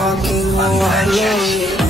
fucking low, I love it.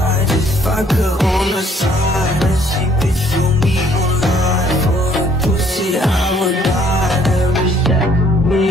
I just fuck her on the side and say, bitch, you need one life for the pussy. I would die every second me.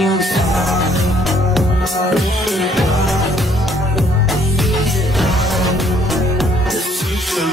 The future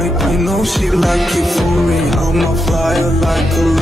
I, I know she like it for me. I'm a fire like Aladdin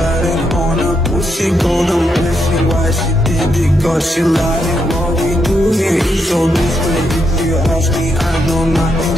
Cause she lying. What we do here is so different. If you ask me, I know nothing.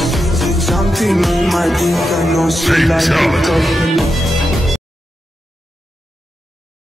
Jumping on my dick. I know she like it.